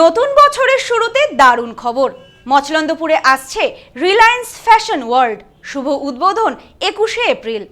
নতুন বছরের শুরুতে দারুণ খবর। মচলন্দপুরে আসছে রিলায়েন্স ফ্যাশন ওয়ার্ল্ড শুভ উদ্বোধন একুশে এপ্রিল।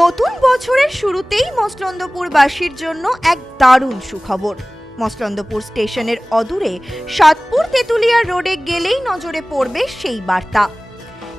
নতুন বছরের শুরুতেই মসলন্দপুরবাসীর জন্য এক দারুণ সুখবর। মসলন্দপুর স্টেশনের অদূরে সাতপুর তেঁতুলিয়া রোডে গেলেই নজরে পড়বে সেই বার্তা।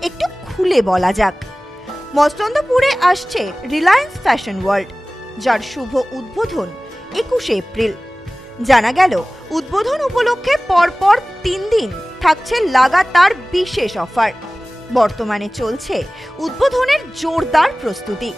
একটু খুলে বলা যাক। মসলন্দপুরে আসছে রিলায়েন্স ফ্যাশন ওয়ার্ল্ড যার শুভ উদ্বোধন একুশে এপ্রিল। জানা গেল, উদ্বোধন উপলক্ষে পরপর তিন দিন থাকছে লাগাতার বিশেষ অফার। বর্তমানে চলছে উদ্বোধনের জোরদার প্রস্তুতি।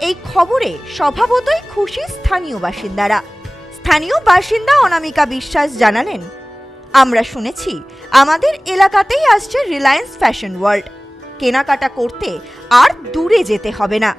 এই খবরে স্বভাবতই খুশি স্থানীয় বাসিন্দারা। স্থানীয় বাসিন্দা অনামিকা বিশ্বাস জানালেন, আমরা শুনেছি আমাদের এলাকাতেই আসছে রিলায়েন্স ফ্যাশন ওয়ার্ল্ড। কেনাকাটা করতে আর দূরে যেতে হবে না।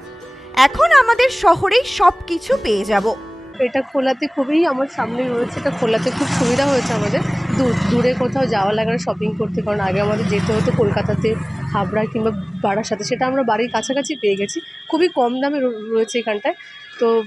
এখন আমাদের শহরেই সব কিছু পেয়ে যাব। এটা খোলাতে খুবই আমার সামনে রয়েছে, এটা খোলাতে খুব সুবিধা হয়েছে আমাদের। দূর, দূরে কোথাও যাওয়া লাগে না শপিং করতে, কারণ আগে আমাদের যেতে হতো কলকাতাতে, হাবড়া কিংবা বাড়ার সাথে সেটা আমরা বাড়ির কাছাকাছি পেয়ে গেছি। খুবই কম দামে রয়েছে এখানটায়। তো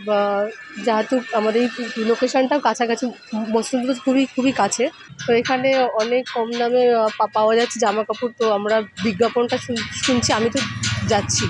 যেহেতু আমাদের এই লোকেশনটাও কাছাকাছি মসলিমপুর খুবই খুবই কাছে। তো এখানে অনেক কম দামে পাওয়া যাচ্ছে জামা কাপড় তো আমরা বিজ্ঞাপনটা শুন- শুনছি, আমি তো যাচ্ছি।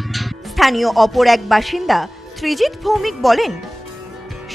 স্থানীয় অপর এক বাসিন্দা ত্রিজিৎ ভৌমিক বলেন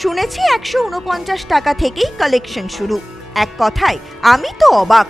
শুনেছি একশো উনপঞ্চাশ টাকা থেকেই কালেকশন শুরু। এক কথায় আমি তো অবাক।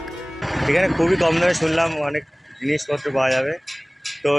এখানে খুবই কম দামে শুনলাম অনেক জিনিসপত্র পাওয়া যাবে। তো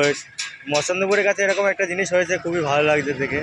মসন্দপুরের কাছে এরকম একটা জিনিস হয়েছে খুবই ভালো লাগছে দেখে।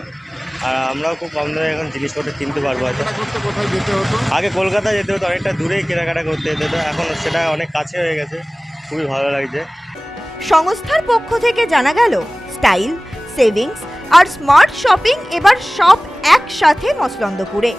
আর আমরাও খুব কম দামে এখন জিনিসপত্র কিনতে পারব হয়তো। আগে কলকাতা যেতে হতো অনেকটা দূরেই কেনাকাটা করতে যেতে হতো। এখন সেটা অনেক কাছে হয়ে গেছে খুবই ভালো লাগছে। সংস্থার পক্ষ থেকে জানা গেল স্টাইল সেভিংস আর স্মার্ট শপিং এবার সব একসাথে মসলন্দপুরে।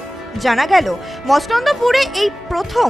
জানা গেল, মসলন্দপুরে এই প্রথম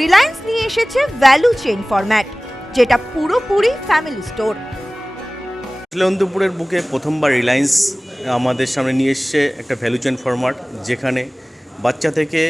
রিলায়েন্স নিয়ে এসেছে ভ্যালু চেইন ফরম্যাট, যেটা পুরোপুরি ফ্যামিলি স্টোর। লন্দপুরের বুকে প্রথমবার রিলায়েন্স আমাদের সামনে নিয়ে এসছে একটা ভ্যালু চেন ফরম্যাট, যেখানে বাচ্চা থেকে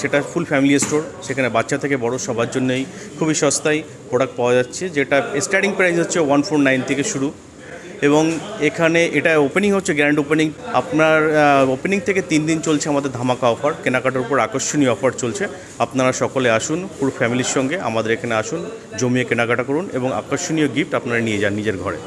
সেটা ফুল ফ্যামিলি স্টোর, সেখানে বাচ্চা থেকে বড় সবার জন্যই খুবই সস্তায় প্রোডাক্ট পাওয়া যাচ্ছে, যেটা স্টার্টিং প্রাইস হচ্ছে ওয়ান ফোর নাইন থেকে শুরু। এবং এখানে এটা ওপেনিং হচ্ছে গ্র্যান্ড ওপেনিং আপনার ওপেনিং থেকে তিন দিন চলছে আমাদের ধামাকা অফার কেনাকাটার উপর আকর্ষণীয় অফার চলছে। আপনারা সকলে আসুন, পুরো ফ্যামিলির সঙ্গে আমাদের এখানে আসুন, জমিয়ে কেনাকাটা করুন এবং আকর্ষণীয় গিফট আপনারা নিয়ে যান নিজের ঘরে।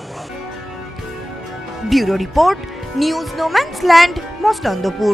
Bureau report, news no man's land Masalandapur